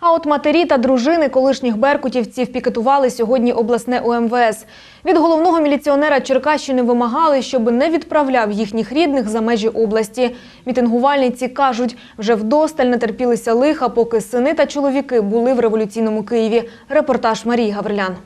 А от матері та дружини колишніх беркутівців пікетували сьогодні обласне УМВС. Від головного міліціонера Черкащини вимагали, щоб не відправляв їхніх рідних за межі області. Мітингувальниці кажуть, вже вдосталь натерпілися лиха, поки сини та чоловіки були в революційному Києві. Репортаж Марії Гаврилян.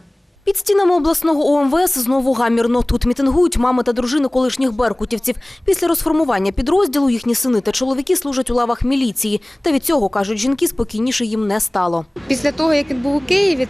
Під стінами обласного ОМВС знову гамірно. Тут мітингують мами та дружини колишніх беркутівців. Після розформування підрозділу їхні сини та чоловіки служать у лавах міліції. Та від цього, кажуть жінки, спокійніше їм не стало. Після того, як він був у Києві,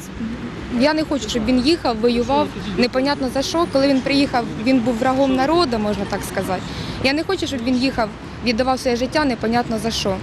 я не хочу, щоб він їхав, воював, непонятно за що. Коли він приїхав, він був врагом народу, можна так сказати. Я не хочу, щоб він їхав, віддавав своє життя, непонятно за що.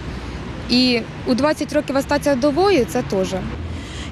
І у 20 років остатися вдовою це теж.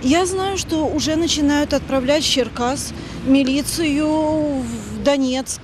Я знаю, что уже начинают отправлять в Черкас милицию в Донецк,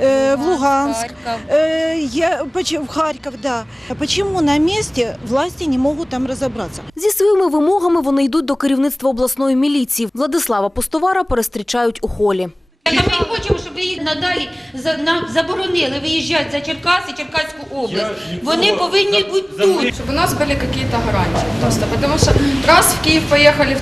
э, в Луганск, э, я, поч- в Харьков, да. А Почему на месте власти не могут там разобраться? Зі своїми вимогами вони йдуть до керівництва обласної міліції. Владислава Пустовара перестрічають у холі. Та ми хочемо, щоб ви їх надалі за- нам заборонили виїжджати за Черкаси, Черкаську область. Вони повинні бути тут. чтобы у нас были какие-то гарантии. Просто потому что раз в Киев поехали,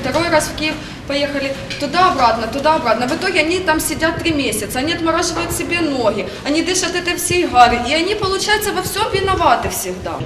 второй раз в Киев поехали, туда-обратно, туда-обратно. В итоге они там сидят три месяца, они отмораживают себе ноги, они дышат этой всей гари, и они, получается, во всем виноваты всегда.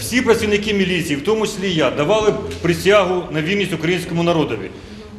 Всі працівники міліції, в тому числі і я, давали присягу на вірність українському народові.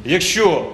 Якщо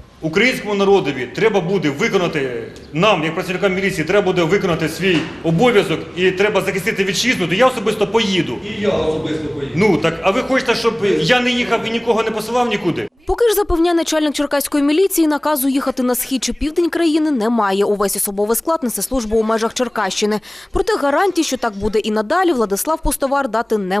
українському народові треба буде виконати, нам, як працівникам міліції, треба буде виконати свій обов'язок і треба захистити вітчизну, то я особисто поїду. І я особисто поїду. Ну так, а ви хочете, щоб я не їхав і нікого не посилав нікуди? Поки ж запевняє начальник черкаської міліції, наказу їхати на схід чи південь країни немає. Увесь особовий склад несе службу у межах Черкащини. Проте гарантій, що так буде і надалі, Владислав Пустовар дати не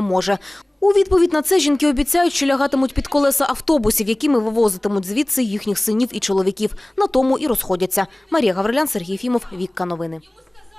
може. У відповідь на це жінки обіцяють, що лягатимуть під колеса автобусів, якими вивозитимуть звідси їхніх синів і чоловіків. На тому і розходяться. Марія Гаврилян, Сергій Фімов, Вікка Новини.